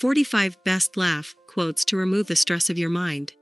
45 Best Laugh Quotes to Remove the Stress of Your Mind.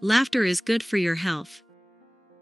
Laughter is good for your health.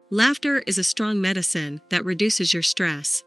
Laughter is a strong medicine that reduces your stress.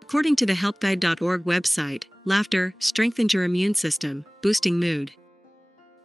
According to the helpguide.org website, laughter strengthens your immune system, boosting mood.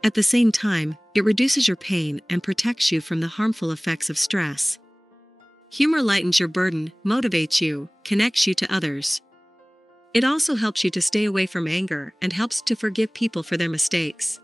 At the same time, it reduces your pain and protects you from the harmful effects of stress. Humor lightens your burden, motivates you, connects you to others. It also helps you to stay away from anger and helps to forgive people for their mistakes.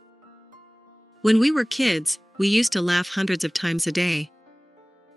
When we were kids, we used to laugh hundreds of times a day.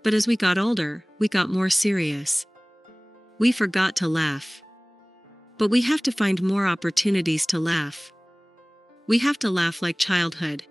But as we got older, we got more serious. We forgot to laugh. But we have to find more opportunities to laugh. We have to laugh like childhood.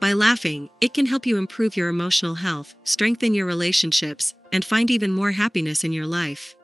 By laughing, it can help you improve your emotional health, strengthen your relationships, and find even more happiness in your life.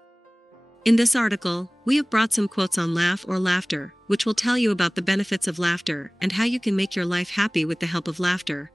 In this article, we have brought some quotes on laugh or laughter, which will tell you about the benefits of laughter and how you can make your life happy with the help of laughter.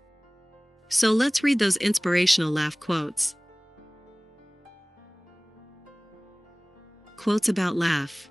So let's read those inspirational laugh quotes. Quotes about laugh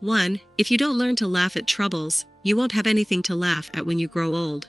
1. If you don't learn to laugh at troubles, you won't have anything to laugh at when you grow old.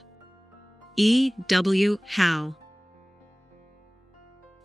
E. W. Howe.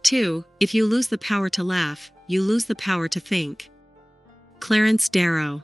2. If you lose the power to laugh, you lose the power to think. Clarence Darrow.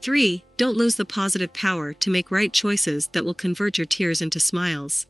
3. Don't lose the positive power to make right choices that will convert your tears into smiles.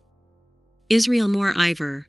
Israelmore Ayivor.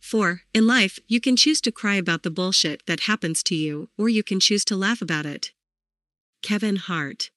4. In life, you can choose to cry about the bullshit that happens to you, or you can choose to laugh about it. Kevin Hart.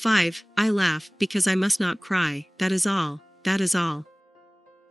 Five, I laugh because I must not cry, that is all, that is all.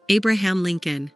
Abraham Lincoln.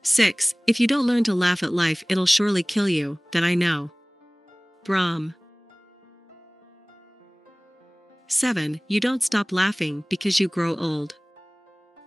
6. If you don't learn to laugh at life, it'll surely kill you, that I know. Brahm. 7. You don't stop laughing because you grow old.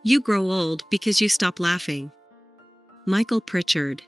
You grow old because you stop laughing. Michael Pritchard.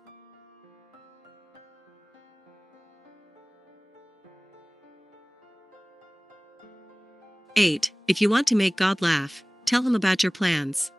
Eight, if you want to make God laugh, tell him about your plans.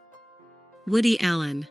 Woody Allen.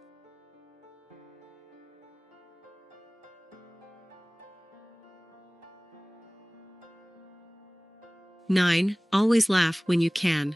9. Always laugh when you can.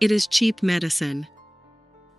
It is cheap medicine.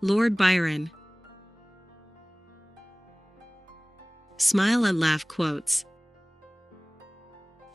Lord Byron. Smile and laugh quotes.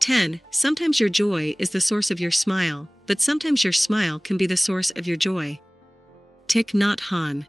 10. Sometimes your joy is the source of your smile, but sometimes your smile can be the source of your joy. Thich Nhat Hanh.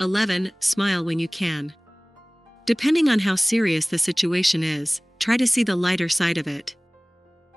11. Smile when you can. Depending on how serious the situation is, try to see the lighter side of it.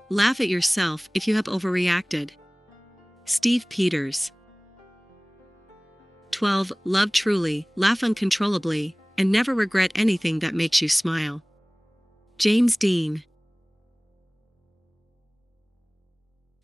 Laugh at yourself if you have overreacted. Steve Peters. 12. Love truly, laugh uncontrollably, and never regret anything that makes you smile. James Dean.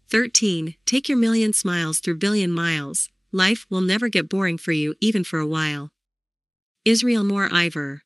13. Take your million smiles through billion miles. Life will never get boring for you even for a while. Israelmore Ayivor.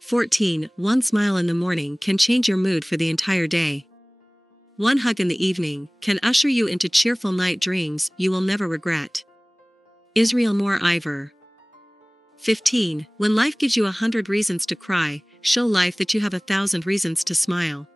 14. One smile in the morning can change your mood for the entire day. One hug in the evening can usher you into cheerful night dreams you will never regret. Israelmore Ayivor. 15. When life gives you a hundred reasons to cry, show life that you have a thousand reasons to smile.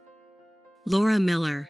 Laura Miller.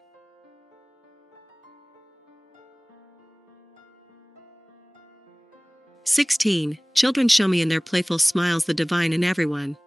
Sixteen. Children show me in their playful smiles the divine in everyone.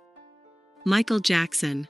Michael Jackson.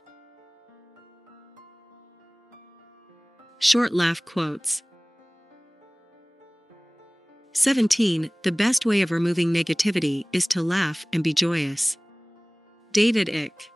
Short laugh quotes. 17. The best way of removing negativity is to laugh and be joyous. David Icke.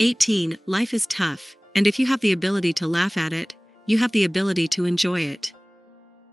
18. Life is tough, and if you have the ability to laugh at it, you have the ability to enjoy it.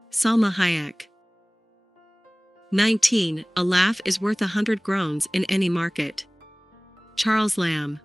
Salma Hayek. 19. A laugh is worth a hundred groans in any market. Charles Lamb.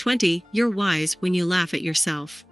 20. You're wise when you laugh at yourself.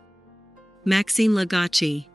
Maxime Lagacé.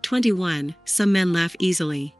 Twenty-one. Some men laugh easily.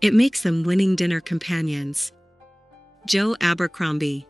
It makes them winning dinner companions. Joe Abercrombie.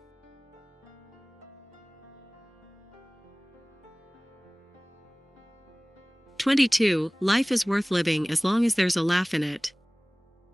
22. Life is worth living as long as there's a laugh in it.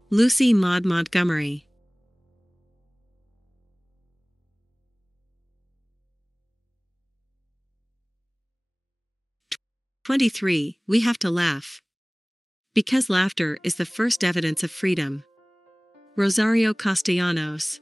Lucy Maud Montgomery. Twenty-three. We have to laugh. Because laughter is the first evidence of freedom. Rosario Castellanos.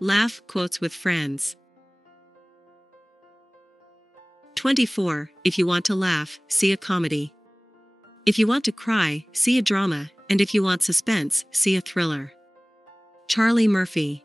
Laugh quotes with friends. 24. If you want to laugh, see a comedy. If you want to cry, see a drama, and if you want suspense, see a thriller. Charlie Murphy.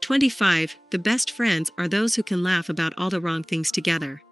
Twenty-five. The best friends are those who can laugh about all the wrong things together.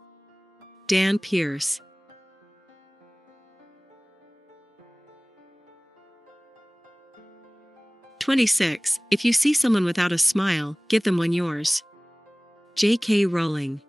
Dan Pearce. 26. If you see someone without a smile, give them one yours. J.K. Rowling.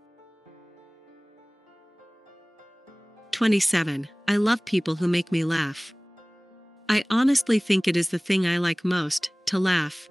27. I love people who make me laugh. I honestly think it is the thing I like most to laugh.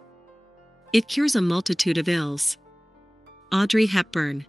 It cures a multitude of ills. Audrey Hepburn.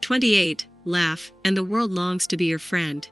28. Laugh, and the world longs to be your friend.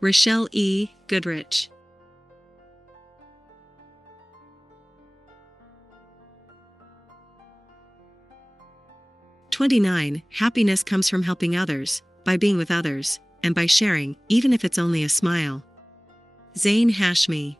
Rochelle E. Goodrich. Twenty-nine. Happiness comes from helping others, by being with others, and by sharing, even if it's only a smile. Zane Hashmi.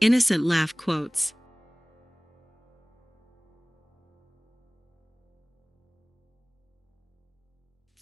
Innocent laugh quotes.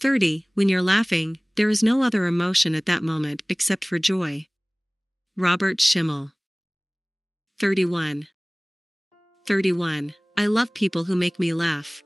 30. When you're laughing, there is no other emotion at that moment except for joy. Robert Schimmel. 31. 31. I love people who make me laugh.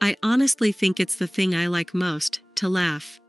I honestly think it's the thing I like most to laugh.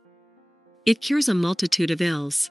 It cures a multitude of ills.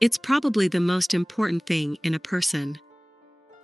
It's probably the most important thing in a person.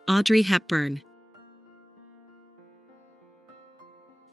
Audrey Hepburn.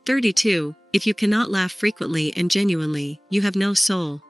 32. If you cannot laugh frequently and genuinely, you have no soul.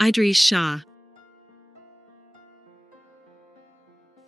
Idries Shah.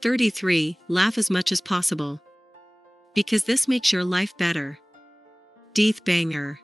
33. Laugh as much as possible. Because this makes your life better. Deeth Banger.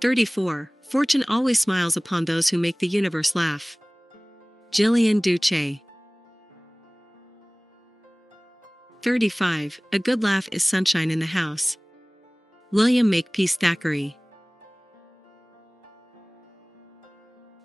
34. Fortune always smiles upon those who make the universe laugh. Gillian Duce. 35. A good laugh is sunshine in the house. William Makepeace Thackeray.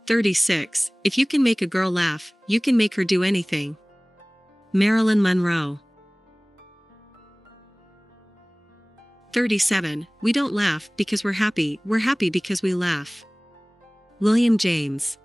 36. If you can make a girl laugh, you can make her do anything. Marilyn Monroe. 37. We don't laugh because we're happy, we're happy because we laugh. William James.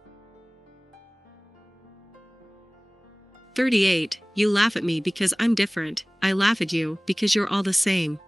38. You laugh at me because I'm different, I laugh at you because you're all the same.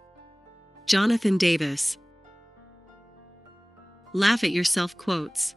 Jonathan Davis. Laugh at yourself quotes.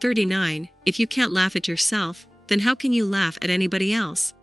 39. If you can't laugh at yourself, then how can you laugh at anybody else?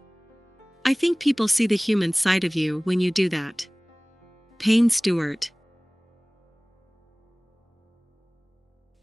I think people see the human side of you when you do that. Payne Stewart.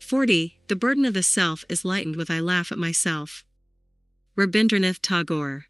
40. The burden of the self is lightened with I laugh at myself. Rabindranath Tagore.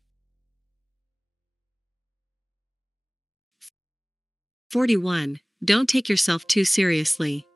41. Don't take yourself too seriously.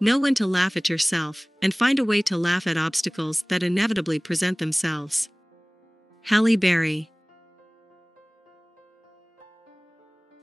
Know when to laugh at yourself, and find a way to laugh at obstacles that inevitably present themselves. Halle Berry.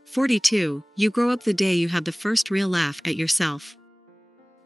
42. You grow up the day you have the first real laugh at yourself.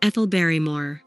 Ethel Barrymore.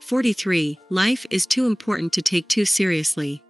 43. Life is too important to take too seriously.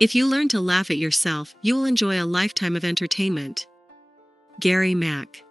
If you learn to laugh at yourself, you will enjoy a lifetime of entertainment. Gary Mack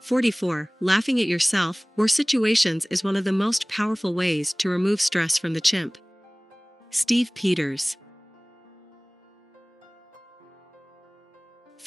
44. Laughing at yourself or situations is one of the most powerful ways to remove stress from the chimp. Steve Peters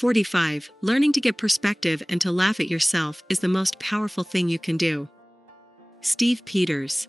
45. Learning to get perspective and to laugh at yourself is the most powerful thing you can do. Steve Peters.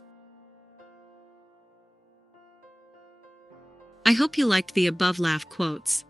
I hope you liked the above laugh quotes.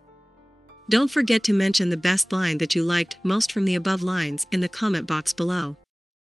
Don't forget to mention the best line that you liked most from the above lines in the comment box below.